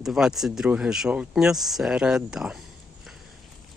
22 жовтня, середа.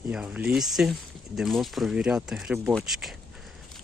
Я в лісі, йдемо провіряти грибочки.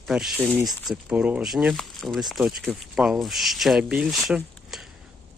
Перше місце порожнє, листочки впало ще більше.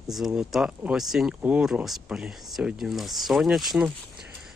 Золота осінь у розпалі. Сьогодні у нас сонячно.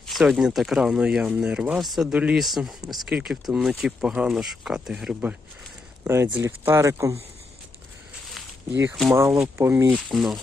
Сьогодні так рано я не рвався до лісу, оскільки в темноті погано шукати гриби. Навіть з ліхтариком їх мало помітно.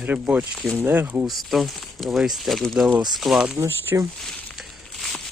Грибочків не густо, листя додало складнощів,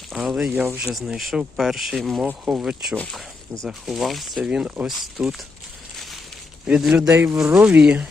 але я вже знайшов перший моховичок. Заховався він ось тут від людей в рові.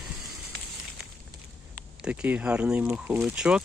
Такий гарний моховичок.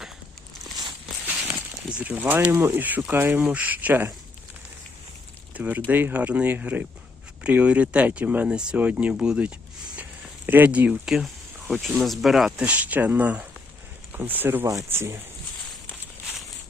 Зриваємо і шукаємо ще. Твердий гарний гриб. В пріоритеті в мене сьогодні будуть рядівки. Хочу назбирати ще на консервації.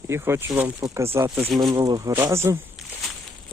І хочу вам показати з минулого разу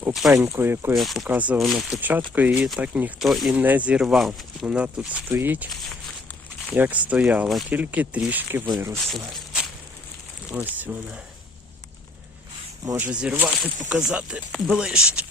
опеньку, яку я показував на початку, її так ніхто і не зірвав. Вона тут стоїть, як стояла, тільки трішки виросла. Ось вона. Можу зірвати, показати ближче.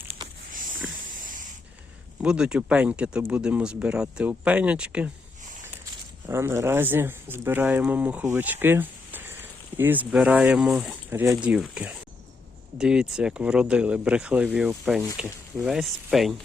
Будуть упеньки, то будемо збирати упенячки. А наразі збираємо муховички і збираємо рядівки. Дивіться, як вродили брехливі опеньки. Весь пень.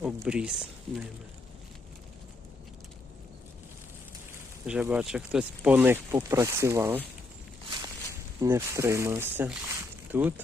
Обріз ними. Вже бачу, хтось по них попрацював. Не втримався. Тут,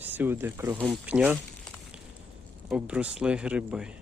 всюди, кругом пня, обросли гриби.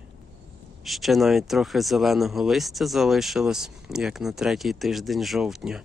Ще навіть трохи зеленого листя залишилось, як на третій тиждень жовтня.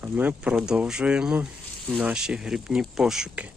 А ми продовжуємо наші грибні пошуки.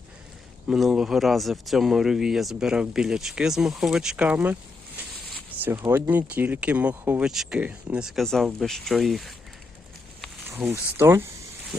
Минулого разу в цьому рові я збирав білячки з моховичками. Сьогодні тільки моховички. Не сказав би, що їх густо.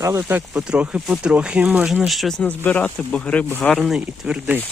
Але так потрохи-потрохи можна щось назбирати, бо гриб гарний і твердий.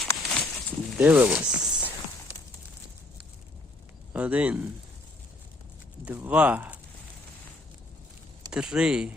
Дивимось. Один, два, три.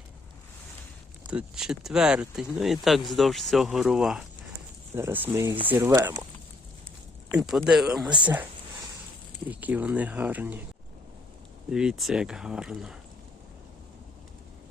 Тут четвертий. Ну і так вздовж всього рува. Зараз ми їх зірвемо. І подивимося, які вони гарні. Дивіться, як гарно.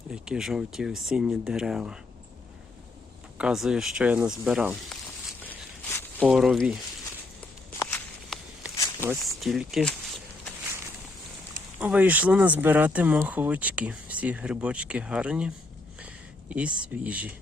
Які жовті осінні дерева. Показує, що я назбирав. Порові. Ось стільки вийшло назбирати моховички. Всі грибочки гарні і свіжі.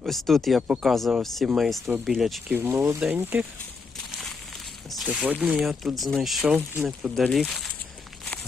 Ось тут я показував сімейство білячків молоденьких. А сьогодні я тут знайшов неподалік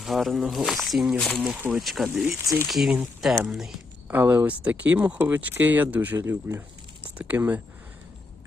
гарного осіннього моховичка. Дивіться, який він темний. Але ось такі моховички я дуже люблю. З такими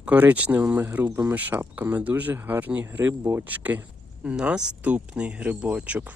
коричневими грубими шапками. Дуже гарні грибочки. Наступний грибочок.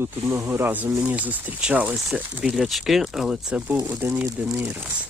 Тут одного разу мені зустрічалися білячки, але це був один єдиний раз.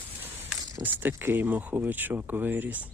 Ось такий моховичок виріс.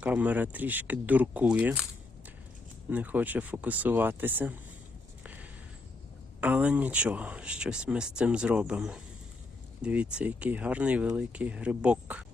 Камера трішки дуркує, не хоче фокусуватися. Але нічого, щось ми з цим зробимо. Дивіться, який гарний великий грибок.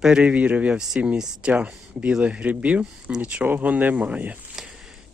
Перевірив я всі місця білих грибів, нічого немає.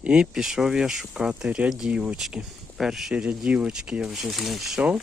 І пішов я шукати рядівочки. Перші рядівочки я вже знайшов.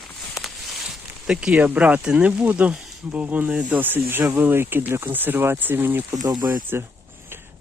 Такі я брати не буду, бо вони досить вже великі для консервації. Мені подобається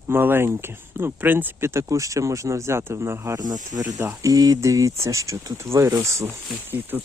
маленькі. Ну, в принципі, таку ще можна взяти, вона гарна, тверда. І дивіться, що тут виросло. Який тут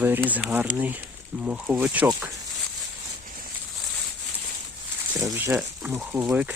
виріс гарний моховичок. Це вже моховик,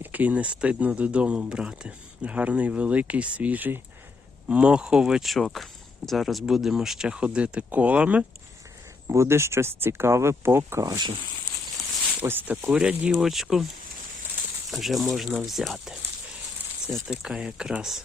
який не стидно додому брати. Гарний, великий, свіжий моховичок. Зараз будемо ще ходити колами. Буде щось цікаве, покажу. Ось таку рядівочку вже можна взяти. Це така якраз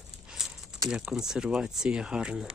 для консервації гарна.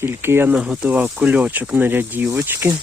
Тільки я наготував кульочок на рядівочки.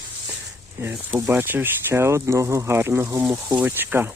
Я побачив ще одного гарного моховичка.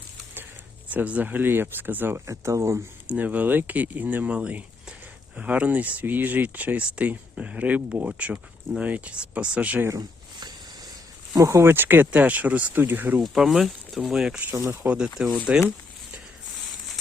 Це взагалі, я б сказав, еталон. Невеликий і не малий. Гарний, свіжий, чистий грибочок, навіть з пасажиром. Моховички теж ростуть групами, тому якщо знаходите один,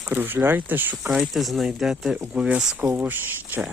кружляйте, шукайте, знайдете обов'язково ще.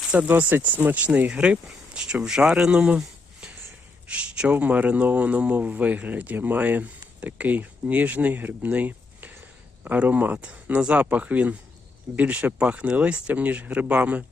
Це досить смачний гриб, що в жареному, що в маринованому вигляді. Має такий ніжний грибний аромат. На запах він більше пахне листям, ніж грибами,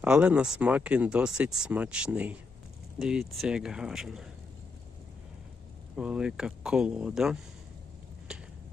але на смак він досить смачний. Дивіться, як гарно. Велика колода.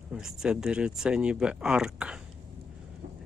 Ось це дереце ніби арка,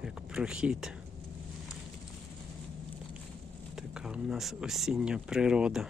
як прохід. Така у нас осіння природа.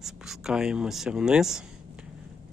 Спускаємося вниз,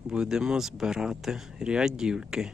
будемо збирати рядівки.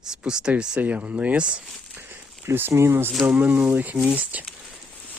Спустився я вниз, плюс-мінус до минулих місць,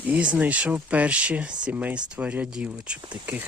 і знайшов перші сімейства рядівочок, таких,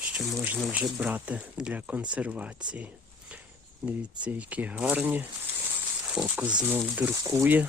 що можна вже брати для консервації. Дивіться, які гарні. Фокус знов дуркує.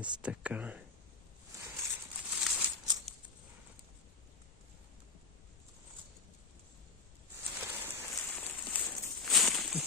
Ось така.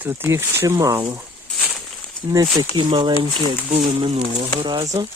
Тут їх чимало. Не такі маленькі, як були минулого разу,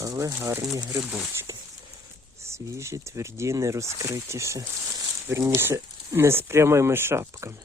але гарні грибочки. Свіжі, тверді, не розкриті. Верніше, не з прямими шапками.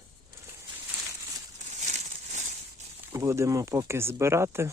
Будемо поки збирати.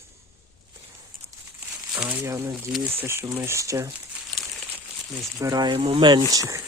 А я надіюся, що ми ще не збираємо менших.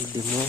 Йдемо.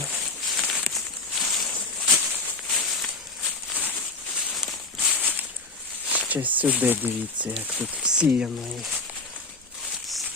Ще сюди дивіться, як тут всіяно їх.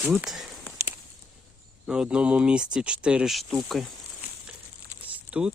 Тут на одному місці 4 штуки. Ось тут.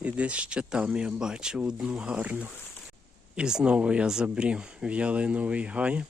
І десь ще там я бачив одну гарну. І знову я забрів в ялиновий гай.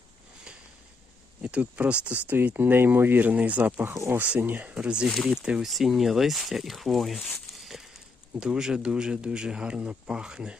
І тут просто стоїть неймовірний запах осені. Розігріте осіннє листя і хвоя. Дуже-дуже дуже гарно пахне.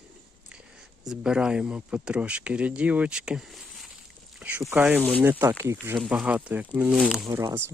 Збираємо потрошки рядівочки. Шукаємо не так їх вже багато, як минулого разу.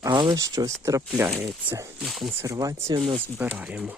Але щось трапляється. На консервацію назбираємо.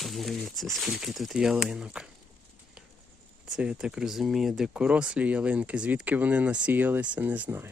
Там дивіться, скільки тут ялинок. Це, я так розумію, дикорослі ялинки. Звідки вони насіялися, не знаю.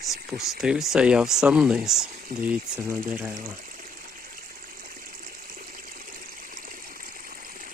Спустився я в сам низ. Дивіться на дерева.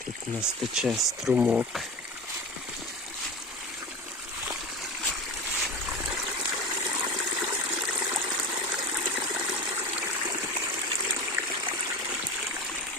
Тут у нас тече струмок.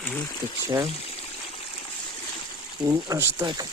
І тече. Він аж так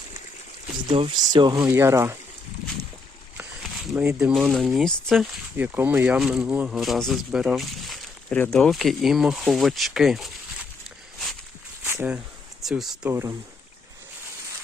вздовж всього яра. Ми йдемо на місце, в якому я минулого разу збирав рядовки і моховочки. Це цю сторону.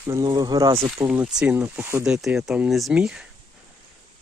Минулого разу повноцінно походити я там не зміг,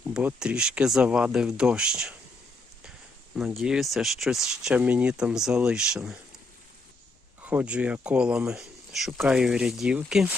бо трішки завадив дощ. Надіюся, щось ще мені там залишили. Ходжу я колами, шукаю рядівки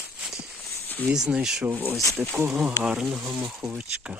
і знайшов ось такого гарного маховичка.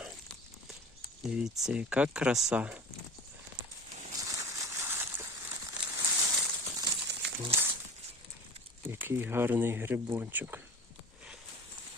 Дивіться, яка краса. Ось Який гарний грибочок.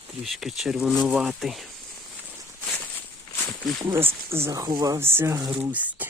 Трішки червонуватий. А тут у нас заховався грусть.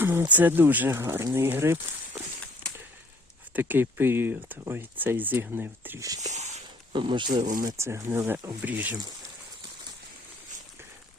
Ну, це дуже гарний гриб. В такий період. Ой, цей зігнив трішки. Ну, можливо, ми це гниле обріжемо.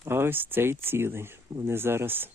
А ось цей цілий. Вони зараз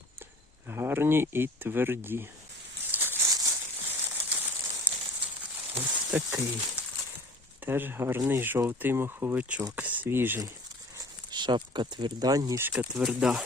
гарні і тверді. Такий. Теж гарний жовтий маховичок, свіжий. Шапка тверда, ніжка тверда.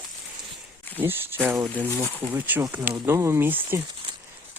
І ще один маховичок на одному місці.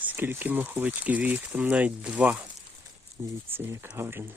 Скільки маховичків, їх там навіть два. Дивіться, як гарно.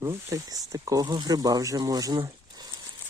Ну, так з такого гриба вже можна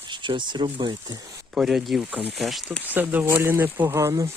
щось робити. По рядівкам теж тут все доволі непогано.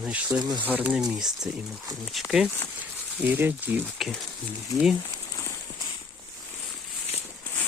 Знайшли ми гарне місце. І маховички, І рядівки. Дві.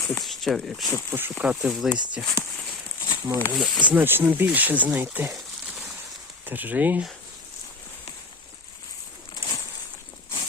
Тут ще, якщо пошукати в листях, можна значно більше знайти. Три.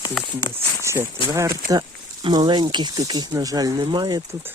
Тут у нас четверта. Маленьких таких, на жаль, немає тут.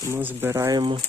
Тому збираємо,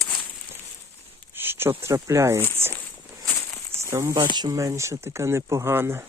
що трапляється. Там бачу менша така непогана.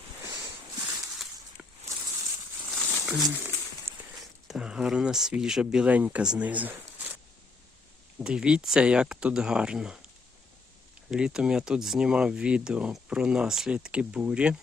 Та гарна свіжа, біленька знизу. Дивіться, як тут гарно. Літом я тут знімав відео про наслідки бурі.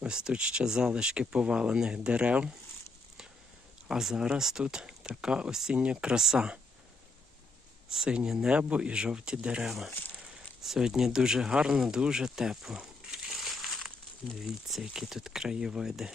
Ось тут ще залишки повалених дерев. А зараз тут така осіння краса. Синє небо і жовті дерева. Сьогодні дуже гарно, дуже тепло. Дивіться, які тут краєвиди.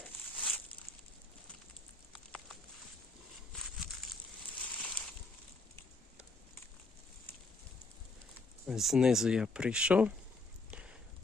Знизу я прийшов.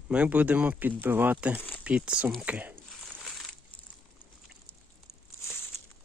Ми будемо підбивати підсумки.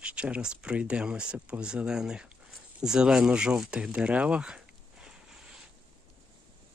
Ще раз пройдемося по зелених, зелено-жовтих деревах.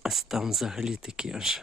Ось там взагалі такі аж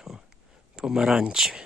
помаранчеві.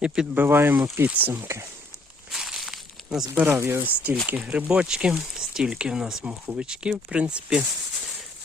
І підбиваємо підсумки. Назбирав я ось стільки грибочків, стільки в нас муховичків, в принципі,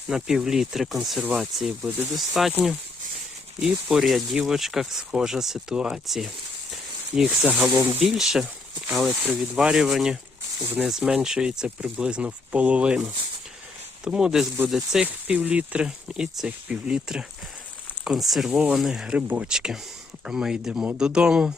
на пів літри консервації буде достатньо. І по рядівочках схожа ситуація. Їх загалом більше, але при відварюванні вони зменшуються приблизно в половину. Тому десь буде цих півлітри і цих півлітри консервованих грибочки. А ми йдемо додому.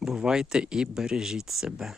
Бувайте і бережіть себе.